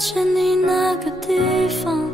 见你那个地方，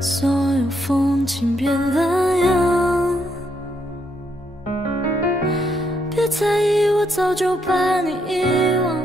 所有风景变了样。别在意，我早就把你遗忘。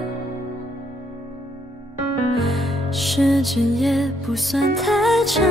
时间也不算太长，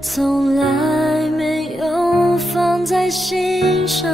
从来没有放在心上。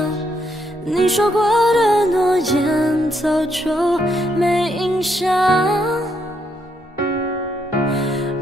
你说过的诺言早就没印象，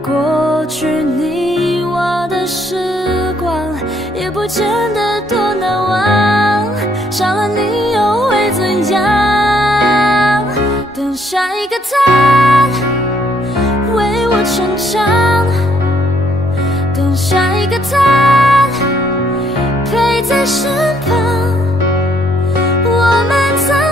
过去你我的时光也不见得多难忘，少了你又会怎样？等下一个他为我成长，等下一个他陪在身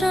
到慌张？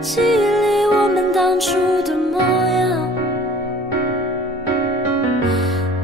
记忆里我们当初的模样，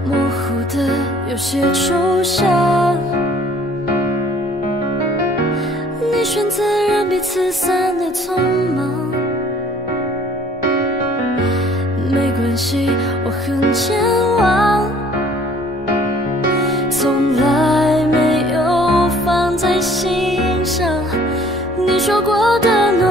模糊的有些抽象。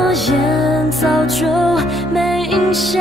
诺言早就没印象，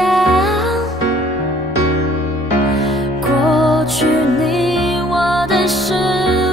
过去你我的时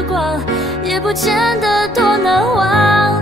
光也不见得多难忘，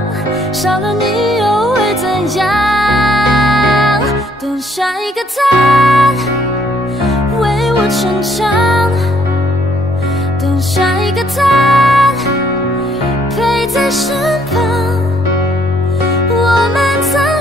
少了你又会怎样？等下一个他为。我成长，等下一个他陪在身旁。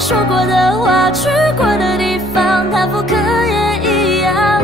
说过的话，去过的地方，他复刻也一样。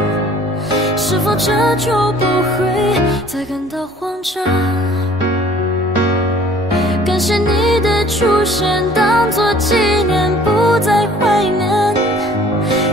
是否这就不会再感到慌张？感谢你的出现，当作纪念，不再怀念。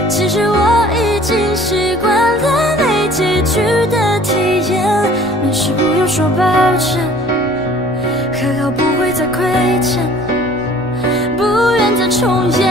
其实我已经习惯了没。结局的体验，没事不用说抱歉，重演。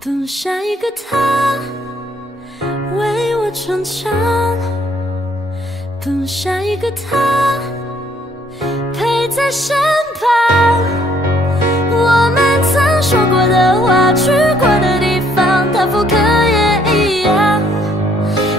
等下一个他为我逞强，等下一个他陪在身旁。我们曾说过的话，去过的地方。他复刻也一样，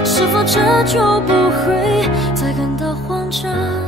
是否这就不会再感到慌张？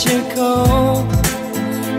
借口，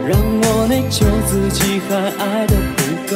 让我内疚自己还爱的不够。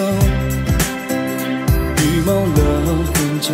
预谋了很久，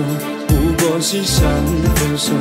不过是想分手，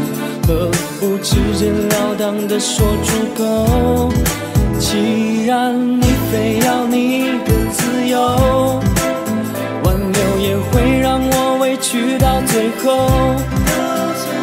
何不直截了当的说出口？既然你非要你的自由，挽留也会让我委屈到最后。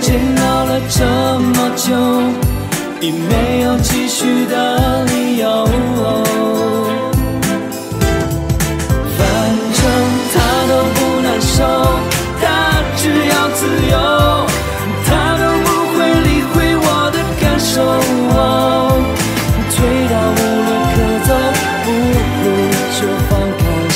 煎熬了这么久。已没有继续的理由。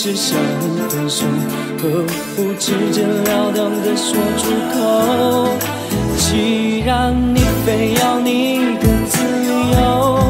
是想分手何不直截了当的说出口既然你非要你的自由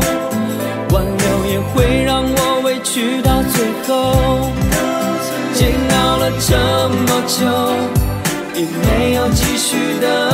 挽留也会让我委屈到最后。煎熬了这么久已没有继续的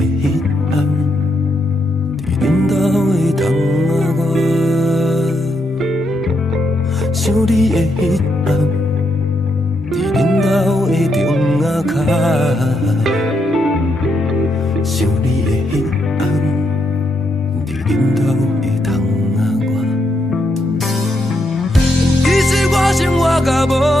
生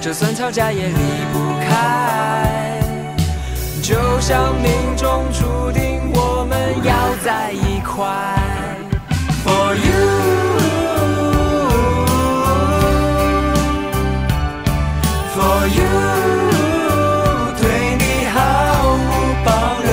就算吵架也离不开就像命中注定我们要在一块 for you for you 对你毫无保留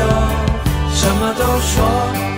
什么都说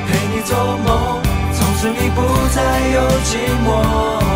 陪你做梦从此你不再有寂寞。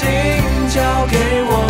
心交给我。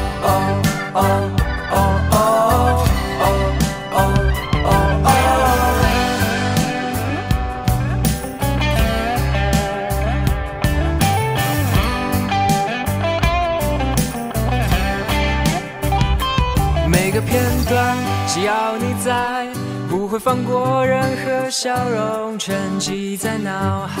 放过任何笑容，沉寂在脑海。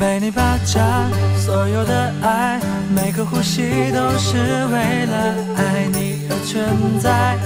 被你霸占所有的爱，每个呼吸都是为了爱你而存在。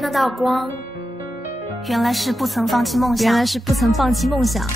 那道光。原来是不曾放弃梦想。原来是不曾放弃梦想。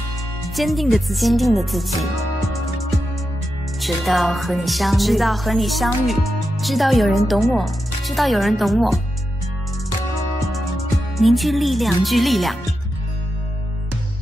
坚定的自坚定的自己。直到和你相遇。直到和你相遇。直到有人懂我。直到有人懂我。凝聚力量。凝聚力量。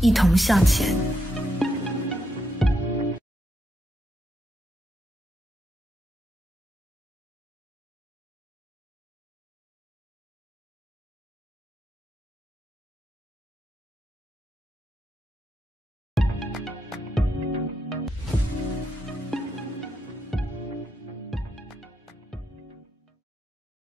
一同向前。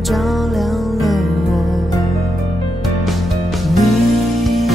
照亮了我你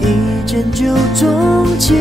一见就钟情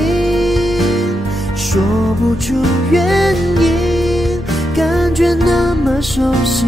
说不出原因感觉那么熟悉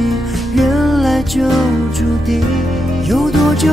原来就注定。有多久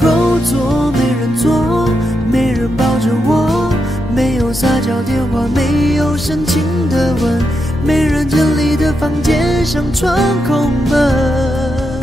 后座没人坐没人抱着我没有撒娇电话没有深情的吻。没人整理的房间像窗空门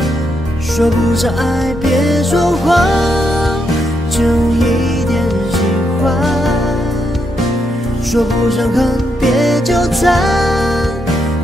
说不上爱别说谎就一点喜欢说不上恨别纠缠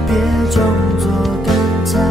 别装作感叹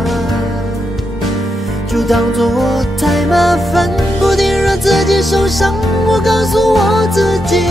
就当作我太麻烦不停让自己受伤我告诉我自己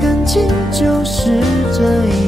感情就是这样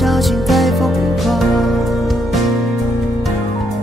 小心太疯狂。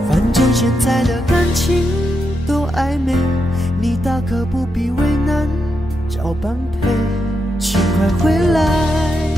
反正现在的感情都暧昧，你大可不必为难找般配。请快回来，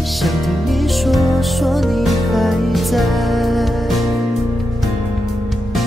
想听你说说你还在。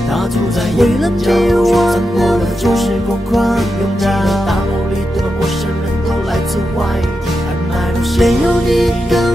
他住在夜半小路，却穿过了旧时国光拥挤大楼里的陌生人都来自外地，没有你的。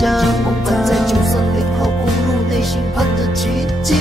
想不在九三零后误入内心盼着奇迹。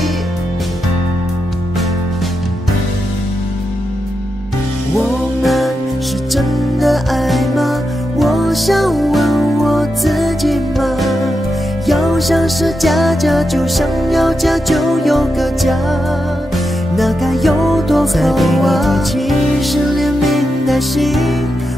我们是真的爱吗？我想问我自己吗？要想是假假，就想要家就有个家，那该有多好啊！心，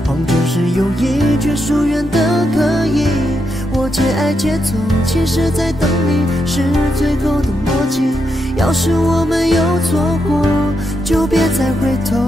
黄酒是有一句疏远的可以。我且爱且走，其实，在等你是最后的默契。要是我们有错过，就别再回头。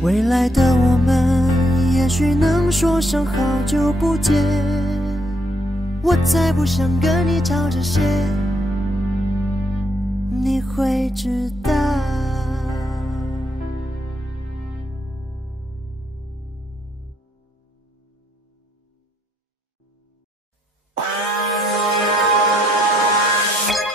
未来的我们，也许能说声好久不见。我才不想跟你吵这些，你会知道。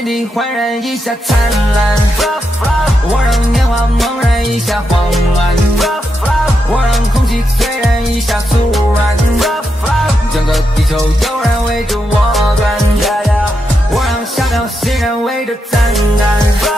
我天地焕然一下灿烂，我让年华猛然一下慌乱，我让空气突然一下酥软，整个地球突然围着我转。我让小鸟欣然围着赞叹。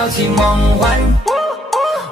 撩起梦幻，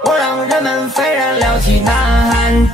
我让人们沸然撩起呐喊。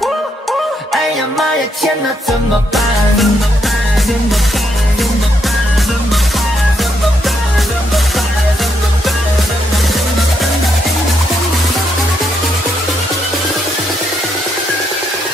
哎呀妈呀，天呐，怎么办？怎么办？怎么办？怎么办？怎么办？怎么办？怎么办？怎么办？怎么办？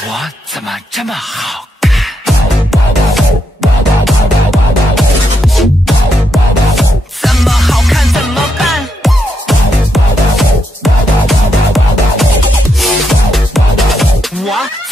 我怎么这么好？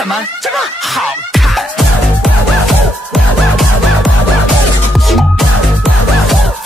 么这么好看？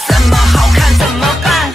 怎么好看怎么办？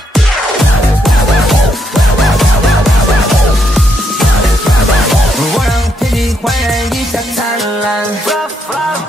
我让天地焕然一下灿烂，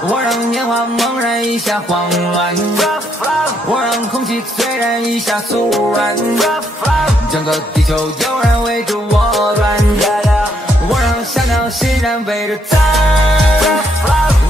我让年华猛然一下慌乱，我让空气虽然一下酥软，整个地球悠然围着然围着赞，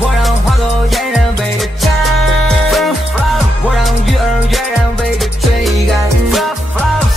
我让花朵嫣然围着绽，我让鱼儿跃然围着追赶，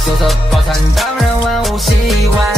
瑟瑟饱餐当然万物喜欢。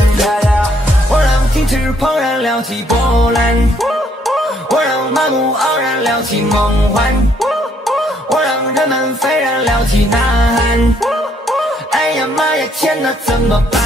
我让停止怦然撩起波澜，我让麻木盎然撩起梦幻，我让人们斐然撩起呐喊。哎呀妈呀，天哪，怎么办？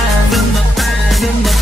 我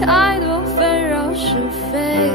太多纷扰是非，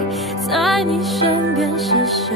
在你身边是谁？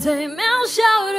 最渺小的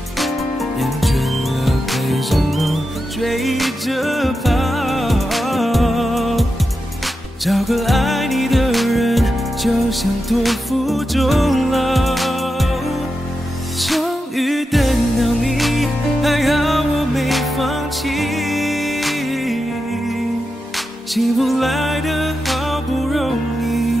幸福来得好不容易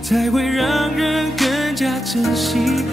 才会让人更加珍惜。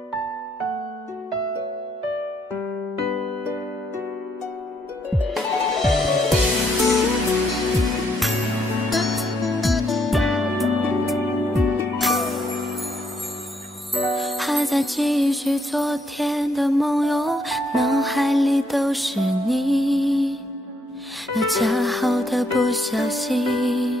小心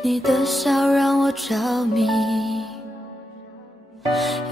你的笑让我着迷。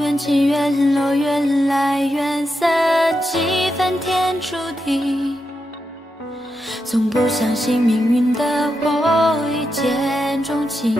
缘起缘落缘来缘散几分天注定。从不相信命运的我一见钟情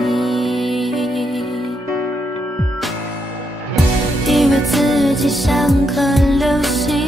以为自己像颗流星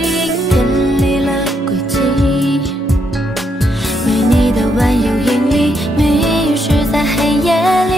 万有引力迷失在黑夜里。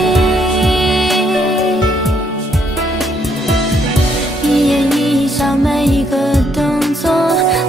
一言一笑每个动作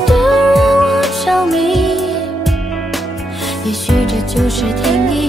都让我着迷。也许这就是天意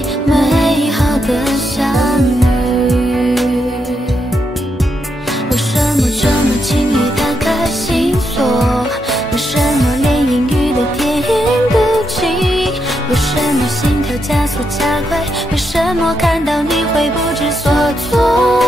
所措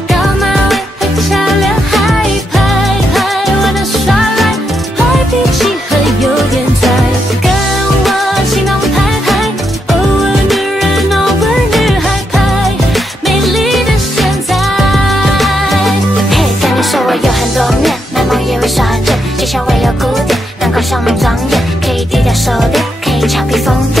可以低调收敛，可以俏皮疯癫，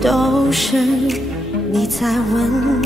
都是你在问，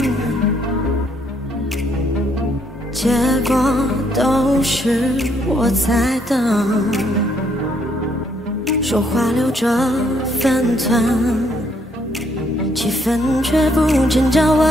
结果都是我在等，说话留着分寸，气氛却不见降温，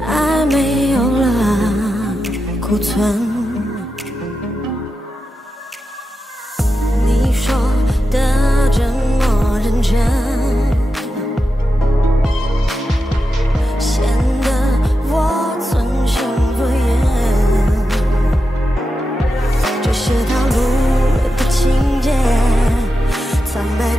爱没有了库存。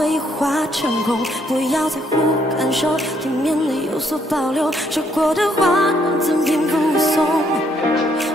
把回忆化成空，不要在乎感受，体面里有所保留。说过的话当赠品附送，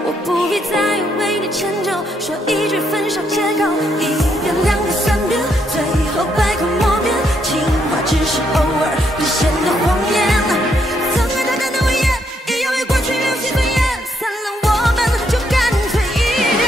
我不必再为你迁就，说一句分手借口，一遍两遍三遍，最后百口莫辩，情话只是偶尔兑现的谎言。曾爱他的诺言，也由于过去留起尊严，散了我们就干脆一点。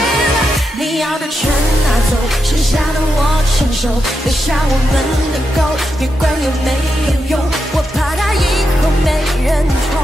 你要的全拿走，剩下的我手，留下我们的狗，别管有没有用，我怕它以后没人宠，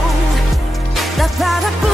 哪怕它不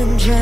认真，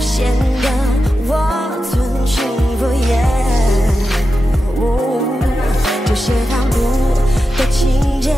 显得我存心敷衍。这些套路的情节，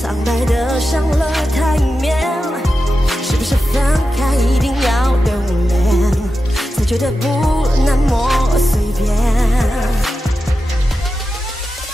苍白的上了台面，是不是分开一定要留恋，才觉得不那么随便？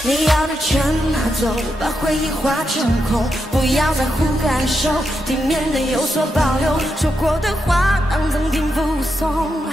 你要的全拿走，把回忆化成空，不要在乎感受，体面的有所保留，说过的话当赠品附送。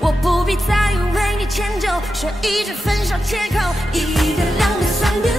我不必再为你迁就，说一句分手借口，一遍、两遍、三遍，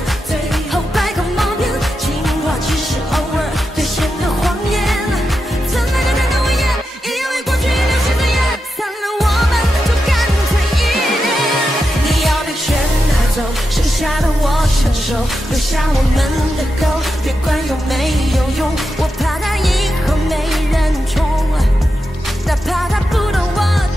像我们的狗，别管有没有用，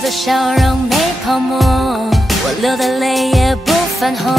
的笑容没泡沫，我流的泪也不泛红，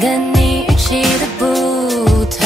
跟你预期的不同。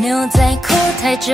牛仔裤太皱，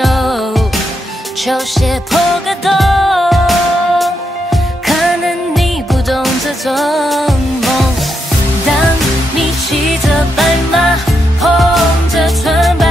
球鞋破个洞，可能你不懂这种梦。当你骑着白马，红着纯白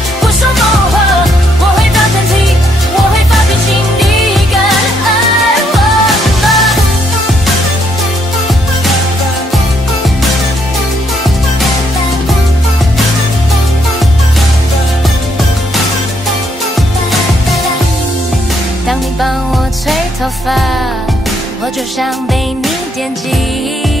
想被你惦记，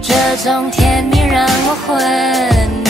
这种甜蜜让我昏迷。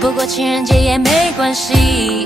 不过情人节也没关系，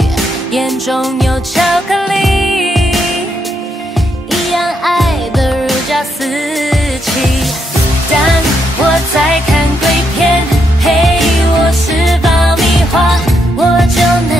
眼中有巧克力，一样爱的如胶似漆。当我在看鬼片，陪我吃爆米花，我就能。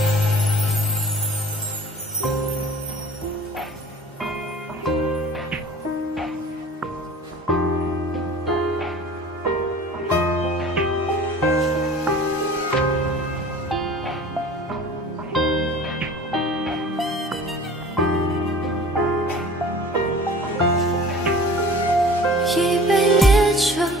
一杯烈酒。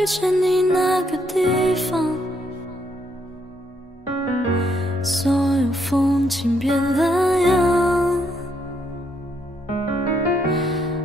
遇见你那个地方，所有风景变了样。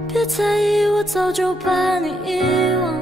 别在意，我早就把你遗忘。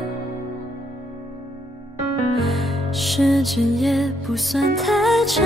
时间也不算太长，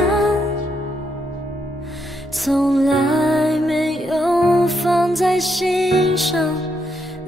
从来没有放在心上。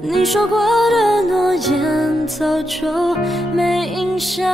你说过早就没印象，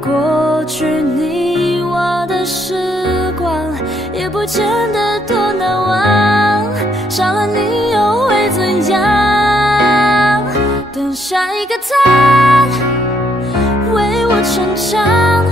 过去你我的时光也不见得多难忘，少了你又会怎样？等下一个他为我成长，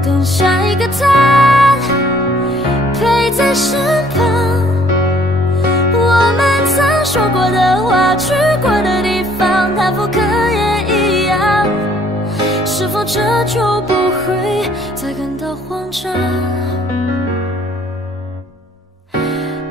等下一个他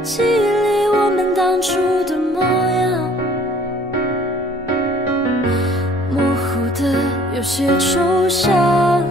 记忆里我们当初的模样，模糊的有些抽象。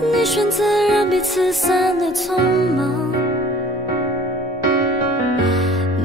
你选择让彼此散得匆忙。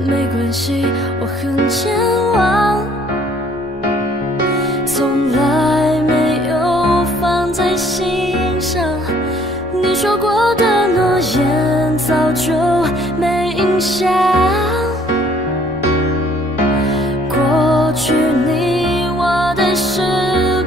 没关系，我很健忘，早就没印象，过去你我的时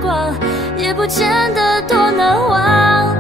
光也不见得多难忘，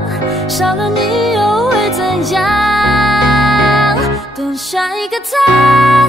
少了你又会怎样？等下一个他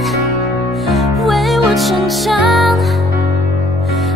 为我成长，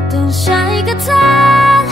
等下一个他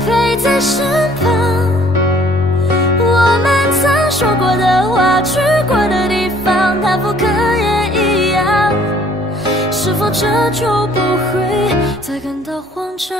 陪在身旁。这就不会再感到慌张？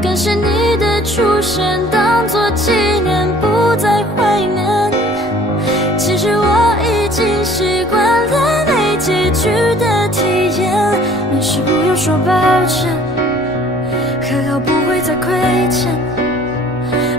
感谢你的出现，当作纪念，不再怀念。其实我已经习惯了没结局的体验，没事不用说抱歉，还好不会再亏欠，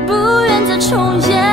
不愿再重演。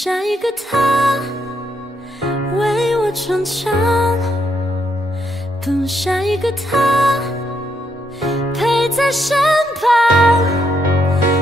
下一个他为我逞强，等下一个他陪在身旁。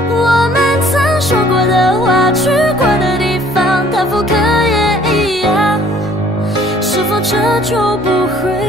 我们曾说过的话，去过的地方，他复刻也一样。是否这就不会